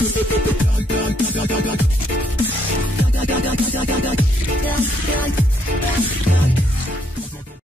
Yeah.